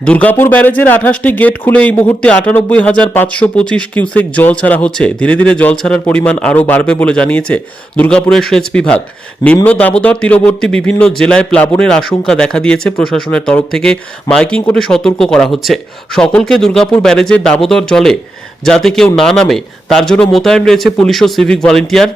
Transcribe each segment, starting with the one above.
দুর্গাপুর ব্যারেজের আঠাশটি গেট খুলে এই মুহূর্তে আটানব্বই হাজার পাঁচশো পঁচিশ কিউসেক জল ছাড়া হচ্ছে। ধীরে ধীরে জল ছাড়ার পরিমাণ আরও বাড়বে বলে জানিয়েছে দুর্গাপুরের সেচ বিভাগ। নিম্ন দামোদর তীরবর্তী বিভিন্ন জেলায় প্লাবনের আশঙ্কা দেখা দিয়েছে প্রশাসনের তরফ থেকে। মাইকিং করে সতর্ক করা হচ্ছে। সকলকে দুর্গাপুর ব্যারেজের দামোদর জলে যাতে কেউ না নামে, তার জন্য মোতায়েন রয়েছে পুলিশ ও সিভিক ভলেন্টিয়ার।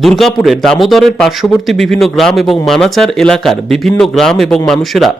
দুর্গাপুরের দামোদরের পার্শ্ববর্তী বিভিন্ন গ্রাম এবং মানাচার এলাকার বিভিন্ন গ্রাম এবং মানুষেরা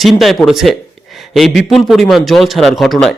চিন্তায় পড়েছে। এই বিপুল পরিমাণ জল ছাড়ার ঘটনায়।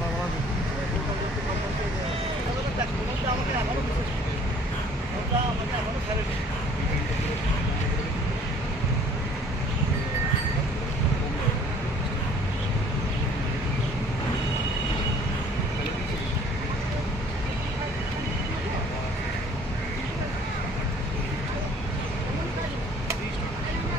আমাকে এখনও আমাকে এখনও ছাড়েনি।